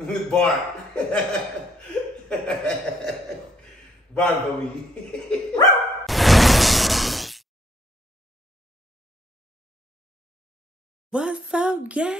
Bark. Bark for me. What's up, gang?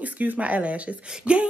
Excuse my eyelashes. Gang!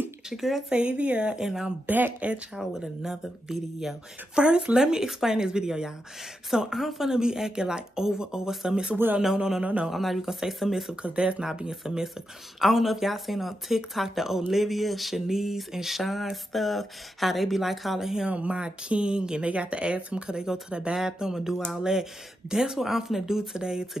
It's your girl Zavia, and I'm back at y'all with another video. First, let me explain this video, y'all. So I'm gonna be acting like over, over submissive. Well, no, no, no, no, no. I'm not even gonna say submissive because that's not being submissive. I don't know if y'all seen on TikTok the Olivia, Shanice, and Sean stuff, how they be like calling him my king, and they got to ask him could they go to the bathroom and do all that. That's what I'm gonna do today to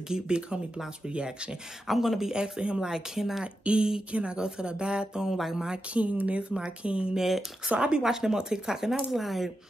get Big Homie Blocks' reaction. I'm gonna be asking him like, can I eat? Can I go to the bathroom? Like my king this, my king that. So I'll be watching them on TikTok and I was like,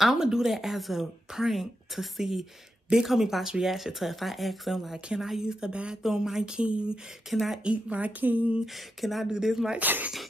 I'm gonna do that as a prank to see Big Homie Blocks' reaction to if I ask him like, can I use the bathroom, my king? Can I eat my king? Can I do this, my king?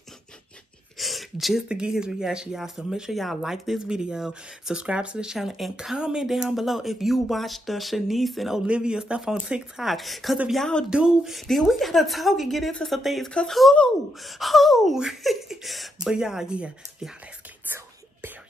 Just to get his reaction, y'all. So make sure y'all like this video, subscribe to the channel, and comment down below if you watch the Shanice and Olivia stuff on TikTok. Because if y'all do, then we got to talk and get into some things. Because who? Who? but y'all, yeah. Y'all, let's get to it. Period.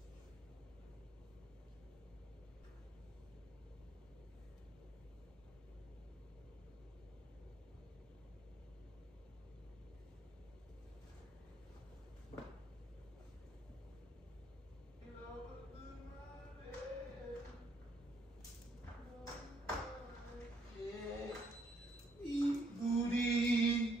Eat booty.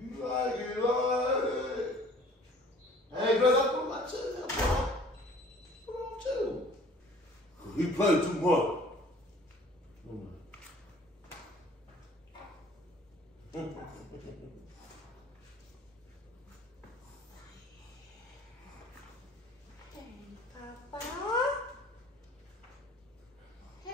You like it, like it. Hey, girl, I put my chin there, bro. Come on, too. He played too much.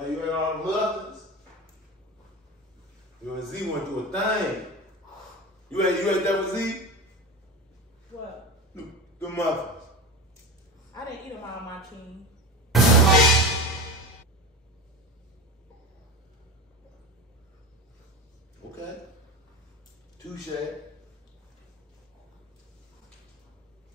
Hey, you ain't all the muffins. You and Z went through a thing. You ate, you ate that with Z? What? The, the muffins. I didn't eat them all, my king. Okay. Touche.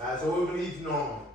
Alright, so what we been eating on?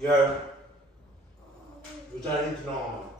Yeah. What y'all eating on?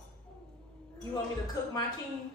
You want me to cook my king?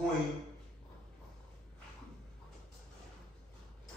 Queen.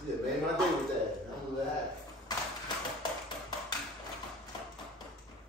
Yeah, made my day with that. I'm glad.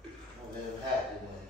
I'm damn happy, man.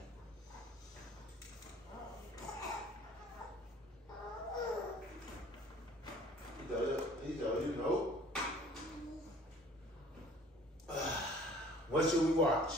He told you, he told you, no. What should we watch?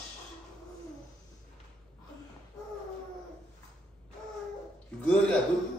You good? Yeah, good.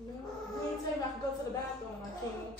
No, you ain't tell me I could go to the bathroom, my king.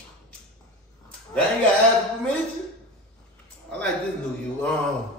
That ain't got to ask permission. I like this new you. Um,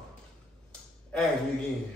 ask me again.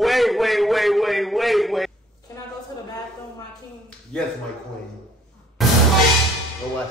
Wait, wait, wait, wait, wait, wait. Can I go to the bathroom, my king? Yes, my queen.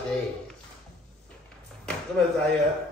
Ass. Somebody say, yeah.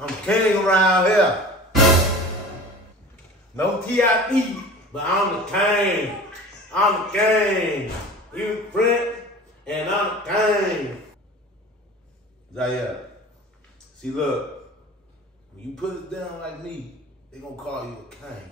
I'm king around here. No TIP, but I'm the king. I'm the king. You Prince, and I'm the king. Zaya, see, look, when you put it down like me, they gonna call you a king.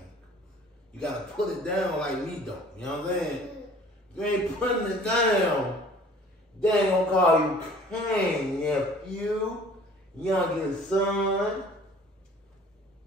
You gotta put it down like me, though. You know what I'm saying? You ain't putting it down. They ain't gonna call you king, nephew, youngest son.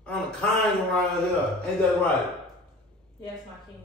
I'm a kind around here. Ain't that right? Yes, my king.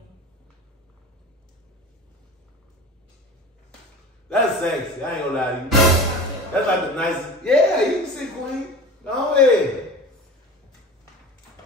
That's sexy. I ain't gonna lie to you. That's like the nicest. Yeah, you can see Queen. Go ahead.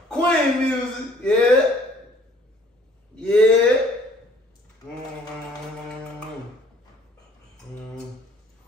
Queen music. Yeah. Yeah. Mm. Mm.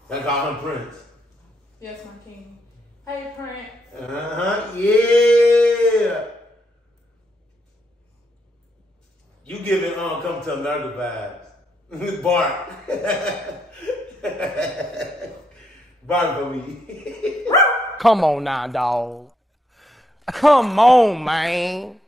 They call him Prince. Yes, my king. Hey, Prince. Uh huh. Yeah. You giving um come to America vibes. Bart. Bart for me. Come on now, dog. Come on, man.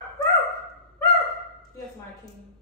Yes, my king.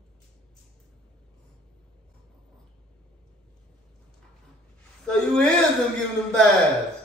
So you is them giving them vibes.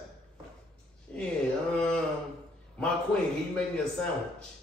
Yeah, um, my queen, can you make me a sandwich?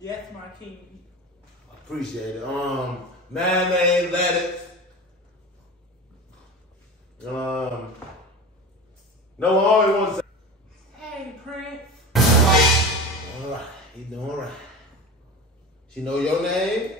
Yes, my king. I appreciate it. Um, mayonnaise, lettuce. Um, no, I always want to say, Hey, Prince. all right, you doing all right. She know your name?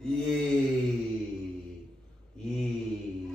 Yeah, yeah.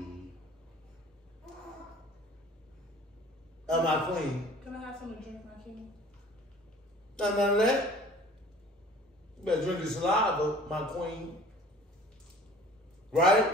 Uh, my queen. Can I have something to drink, my king? None of that. You better drink your saliva, my queen. Right?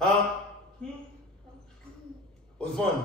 Huh? Hmm? What's funny?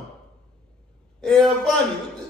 Yeah, funny. What the-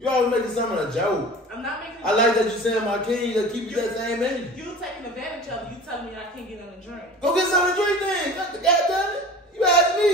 You always making something a joke. I'm not making. I like that you king that keep you that same energy. You taking advantage of it. You telling me I can't get on a drink. Go get something to drink then. God damn it. You asked me.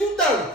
You thirsty.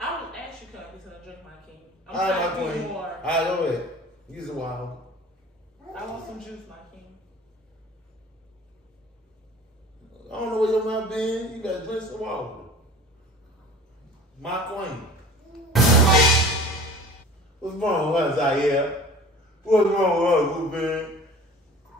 I would ask you, can I get drink, my king? I'm All right, my queen. get All more. right, go ahead. Use a wild. I want some juice, my king. I don't know where your mouth been. You better drink some water. My queen. What's wrong with us out here? What's wrong with us, man?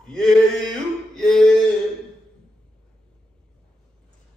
Yeah, you? Yeah.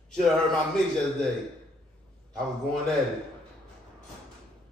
Should have heard my mix yesterday. I was going at it.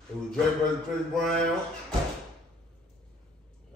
It was Drake versus Chris Brown.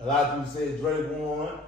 A lot of people said Drake won.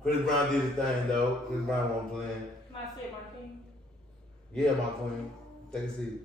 Chris Brown did his thing though. Chris Brown wasn't playing. Can I say it, my king? Yeah, my queen. Take a seat.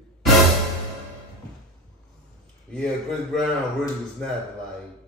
Yeah, Chris Brown really was snapping. Like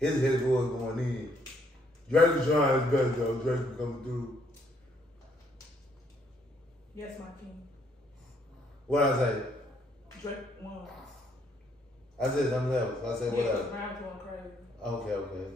his his was going in. Drake was trying his best though. Drake was coming through. Yes, my king. What I say? Drake won. I said something else. I said what Yeah, else? Chris going crazy. Okay, okay.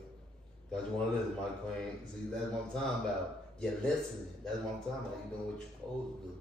Thought you want to listen, my queen. See, that's what I'm talking about. You're listening. That's what I'm talking about. You doing what you're supposed to do.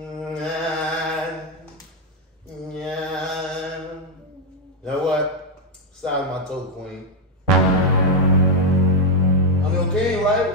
Yeah. Yeah. You know what? Side my toe, queen. I'm your king, right?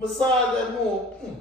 Massage that more. Mm.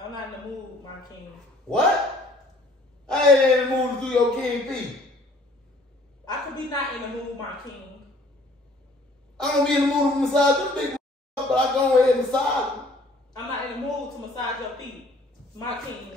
I'm not in the mood, my king. What? I ain't in the mood to do your king feet. I could be not in the mood, my king. I don't be in the mood to massage them big but I go ahead and massage them. I'm not in the mood to massage your feet, my king.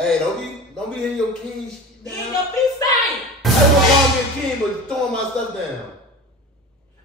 Hey, don't be don't be hitting your keys down. your feet stank. I don't call me a king, but throwing my stuff down.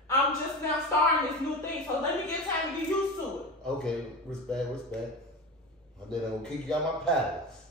I'm just now starting this new thing, so let me get time to get used to it. Okay, respect, respect. Then I'm gonna kick you out my palace.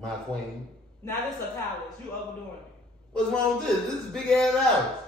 My queen. Now this a palace. You overdoing it. What's wrong with this? This is a big ass house.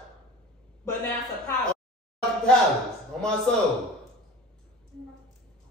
But now it's a palace. Fucking palace on my soul.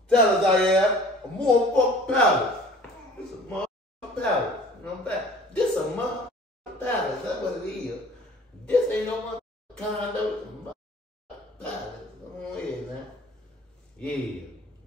Tell us I am a motherfucking palace. This a motherfucking palace. You know what I'm saying? This a motherfucking palace. That's what it is. This ain't no motherfucking condo. It's a motherfucking palace. Oh yeah, man. Yeah.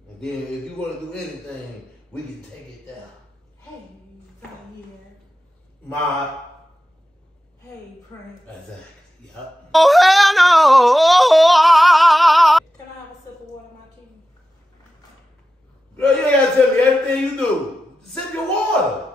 And then if you want to do anything, we can take it down. Hey, right here. My. Hey, Prince. Exactly. Yup. Oh, hell no! Can I have a sip of water, my king? Girl, you ain't gotta tell me everything you do. Sip your water.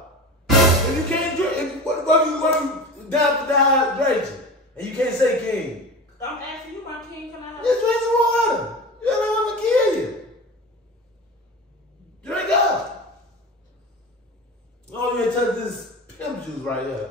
If you can't drink, if, what, what, you, what you down for dehydration. And you can't say king. I'm asking you, my king, can I have Just drink some water. You don't know I'm gonna kill you. Drink up. Oh, you touch this pimp juice right here.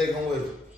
Take them with you.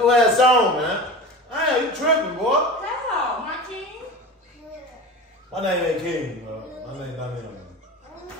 Your ass on, man. I ain't you tripping, boy. How, my king? My name ain't King, bro. My name not him.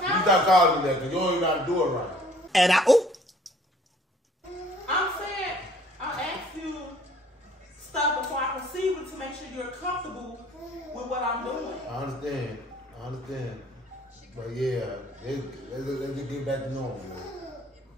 You stop calling me that because you don't even know how to do it right. And I, oh, I'm saying, I'll ask you stuff before I proceed with to make sure you're comfortable with what I'm doing. I understand. I understand. But yeah, let's, let's, let's get back to normal, man.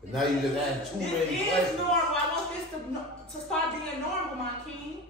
But now you just add too This many is questions. normal. I want this to, no- to start being normal, my king.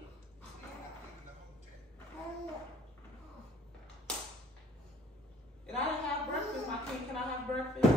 And I have breakfast, my king. Can I have breakfast?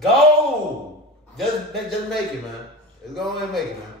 Go! Just, just make it, man. Let's go and make it, man.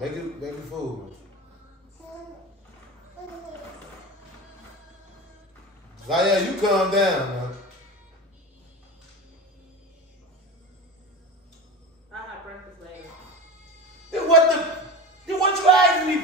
Make it, make it food. Zaya, you calm down, man.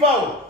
For?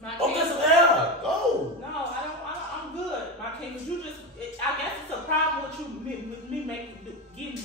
My oh, Go king. get some air. Go. No, I don't. I, I'm good, my king. Cause you just, it, I guess it's a problem with you, me, with me making, getting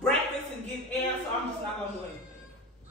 breakfast and getting air. So I'm just not gonna do anything.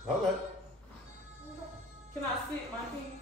Okay. Can I sit, my king?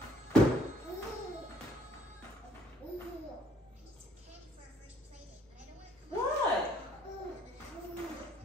What?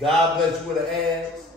God bless you with an ass,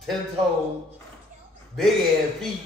ten toes, big ass feet.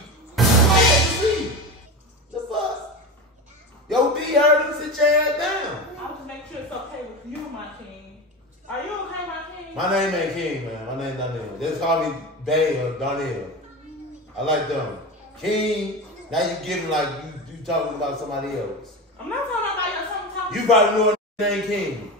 Name Donnell. Just call me Bay or Donnell. I like them. King, now you giving like you, you talking about somebody else. I'm not talking about your something talking. You probably know a name King.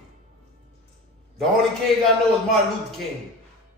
The only king I know is Martin Luther King.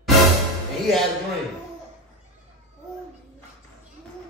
And he had a dream.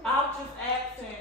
I'm just asking.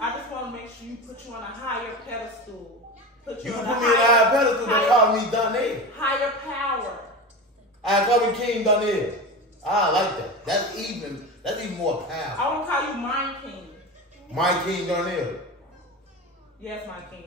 I just want to make sure you put you on a higher pedestal. Put you, You on put a me in a higher, pedestal, they call me Donnell. higher power. I call me King Donnell. I like that. That's even, that's even more power. I want to call you my king. My King Donnell. Yes, my king.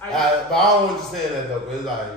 I know. Are I, but I don't want you saying that though, because it's like,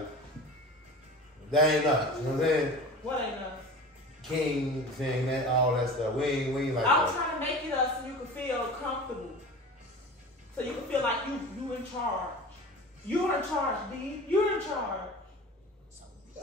that ain't us. You know what I'm saying? what ain't us? King saying that, all that stuff. We ain't, we ain't like I'm that. trying to make it us so you can feel comfortable. So you can feel like you you in charge. You're in charge, D. You're in charge.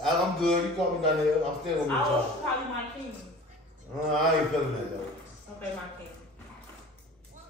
I'm good. You call me down Donnell. I'm still gonna be in I charge. want to call you my king. Uh, I ain't feeling that though. Okay, my king.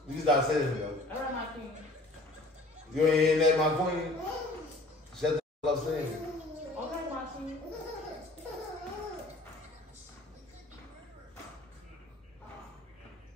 You just stop saying it though. All right, my king. You ain't hearing that, my queen? Shut the fuck up saying it. Okay, my king.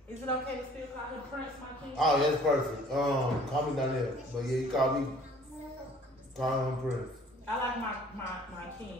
Is it okay to still call him Prince, my king? Oh, that's perfect. Um, call me Donnell. But yeah, you call me, Prince. I like my my my king.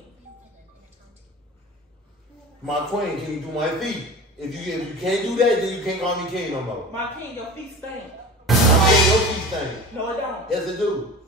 My queen, can you do my feet? If you if you can't do that, then you can't call me king no more. My king, your feet stink. I'm saying your change. No, it don't. Yes, it do.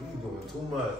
You doing too much.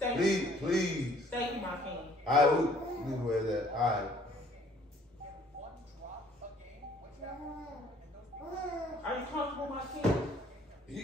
Thank you. Please, please. Thank you, my king. All right, we, we wear that. All right.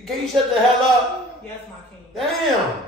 Can you shut the hell up? Yes, my king. Damn.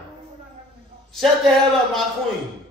Shut the hell up, my queen.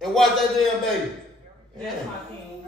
And watch that damn baby. Yes, Damn. my king.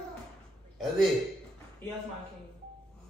That's it. Yes, my king.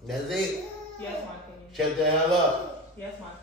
That's it. Yes, my king. Shut the hell up. Yes, my king.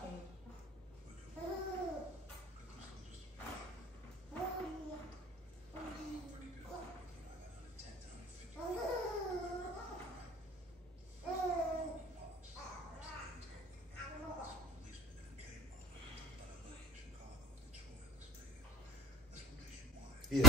Yeah.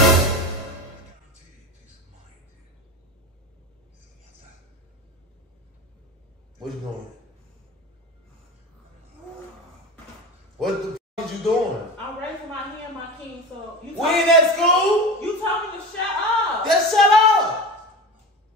What you doing? What the f is you doing? I'm raising my hand, my king. So you We told, ain't at school. you told me to shut up. Just shut up.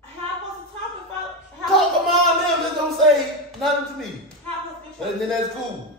How am I supposed to talk about? How, Talk about them. Just don't say nothing to me. how am I supposed to And then that's cool.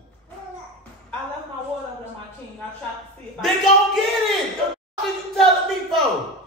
I left my water over there, my king. I tried to see if I. Then go get it. The f is you telling me for?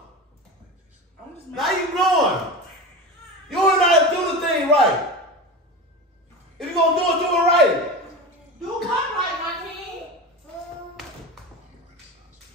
I'm just Now making. you blowing. You don't know how to do the thing right. If you gonna do it, do it right. Do what right, my king?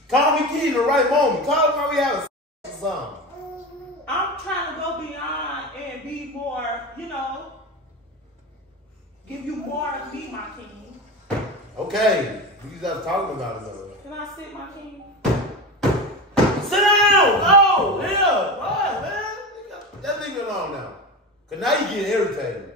Call me key in the right moment. Call me when we have a something. I'm trying to go beyond and be more, you know, give you more of me, my king. Okay. You just talking about it though. Can I sit, my king? Sit down! Oh, go! Here! What, man? That nigga alone now. Cause now you getting irritated.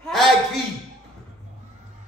High key.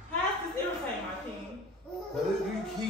how's this irritating, my king?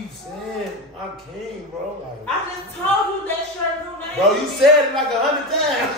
But if you keep saying my king, bro. Like, I just told you that your new name. bro, you said it like a hundred times.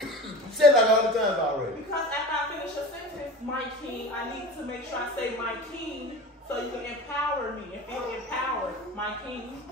you said it like a hundred times already. Because after I finish a sentence, my king, I need to make sure I say my king so you can empower me and feel empowered, my king.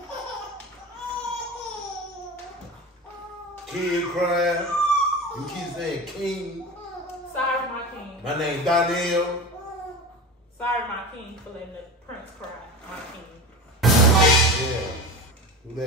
Kid crying. You keep saying king. Sorry, my king. My name is Donnell. Sorry, my king, Be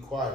quiet.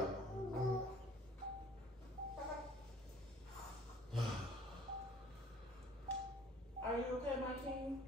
Are you okay, my king?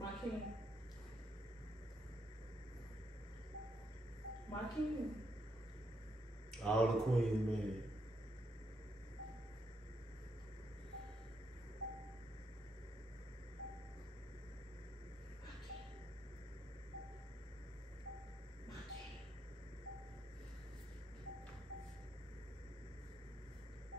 My king. My king. All the queens, man.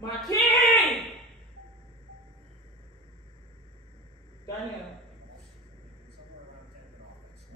My king! Daniel.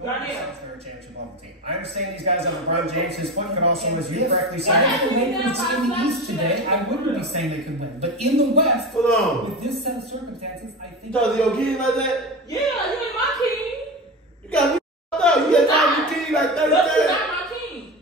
Daniel. Says they're a championship level team. I understand these guys have LeBron James. His foot could also, as you If correctly if said, the Lakers in the East today, I wouldn't be saying they could win. But in the West, Hold on. with this set of circumstances, I think talk to your king like that? Yeah, you ain't my king. You got me f***ed up. You got called me king like 30 But you're times. not my king.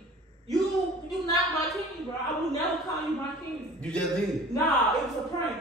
You you not my king, bro. I will never call you my king. You just did. Nah, it was a prank.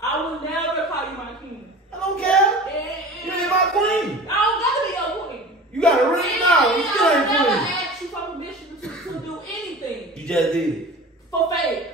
I will never call you my king. I don't care. Eh, You eh, ain't my queen. I don't gotta be your queen. You got a ring And now. You I still will ain't never queen. ask you for permission to, to do anything You just did. for fake.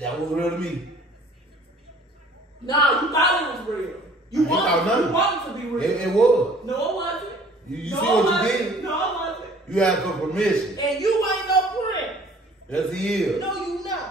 That was real to me. Nah, you thought it was real. You I ain't thought wanted, nothing. you wanted to be real. It, it was. no, it wasn't. You, you no, see what you did? No, it wasn't. You asked for permission. And you ain't no prince. Yes, he is. No, you not.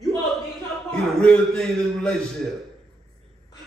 You all get your part. He the real thing in this relationship.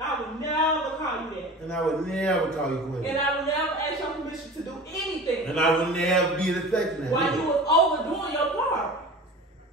I would never call you that. And I would never call you queen. And I would never ask your permission to do anything And I would never be in affecting that. while you was overdoing your part.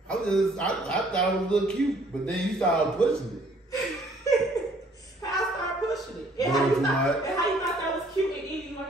I, just, I, I thought it was a little cute, but then you started pushing it. I started pushing And how, you thought, and how you thought that was cute in any way?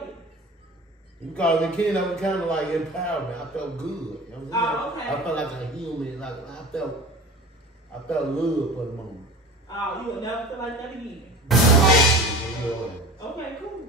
You called me king, I was kind of like empowerment. I felt good. You know what I'm Oh, okay. I felt like a human. Like I felt, I felt love for the moment. Oh, you will never feel like that again. You know what? Okay, cool.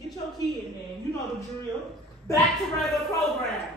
Get your kid, man. You know the drill. Back to regular program.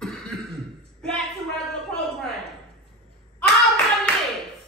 Back to regular program. All my niggas.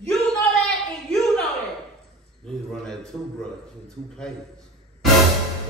You know that and you know that. You need to run that toothbrush and toothpaste. You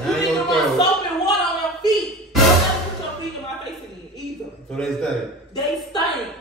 That need to run soap and water on your feet. Don't ever put your feet in my face again, either. So they say They stink.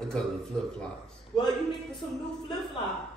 because of flip flops. Well, you need some new flip flops.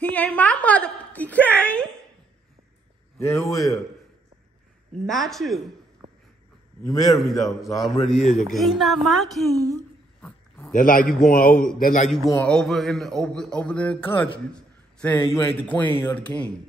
He ain't my mother. He came. Yeah, who will? Not you. You married me though, so I'm really is your king. He king. not my king. That's like you going over. That's like you going over in the, over over the countries, saying you ain't the queen or the king.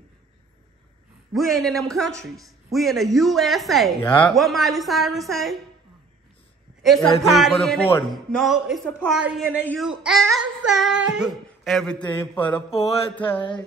We ain't in them countries. We in the USA. Yeah. What Miley Cyrus say? It's Everything a party for the in 40. The, no, it's a party in the USA. Everything for the forte.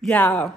y'all.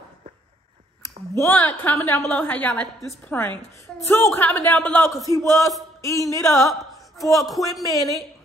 One, comment down below how y'all like this prank. Two, comment down below because he was eating it up for a quick minute.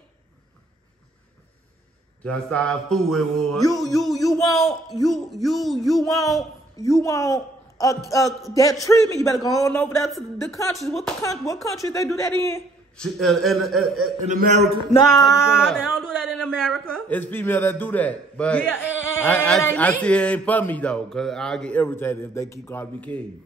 Just how fool it was. You, you, you want, you, you, you want, you want uh, uh, that treatment. You better go on over there to the countries. What the coun- what countries they do that in? She, uh, in, uh, in America. Nah, they don't do that in America. It's female that do that, but Yeah, it- it- I, it I, ain't I me. see it ain't for me though, cause I get irritated if they keep calling me king.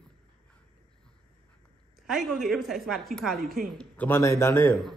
How you gonna get irritated somebody keep calling you king? Cause my name Donnell.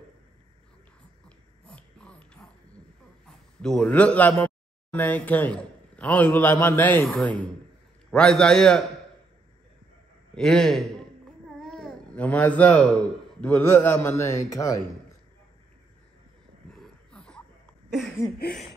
Do it look like my name King? I don't even look like my name King. Right, Zaire? Yeah. On my Do it look like my name Kanye.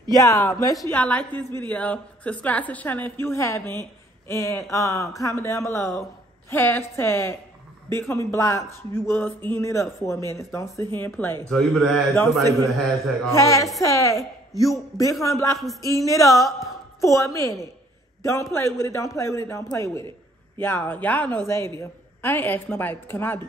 Y'all, make sure y'all like this video. Subscribe to the channel if you haven't. And um, comment down below. Hashtag Big Homie Blocks. You was eating it up for a minute. Don't sit here and play. So you better ask Don't somebody for the hashtag. Hashtag you Big Homie Blocks was eating it up for a minute. Don't play with it. Don't play with it. Don't play with it. Y'all, y'all know Xavier. I ain't asked nobody, can I do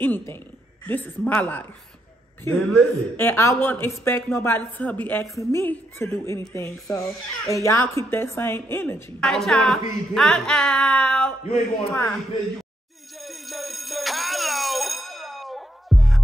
anything? This is my life. Then listen. And I won't expect nobody to be asking me to do anything. So, and y'all keep that same energy. All I'm right, going to feed y'all. I'm out. You ain't going Mwah. to feed pigeons. You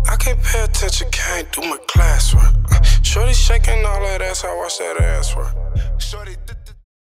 I can't pay attention, can't do my classwork. Shorty shaking all that ass, I watch that ass work. Shorty, th- th-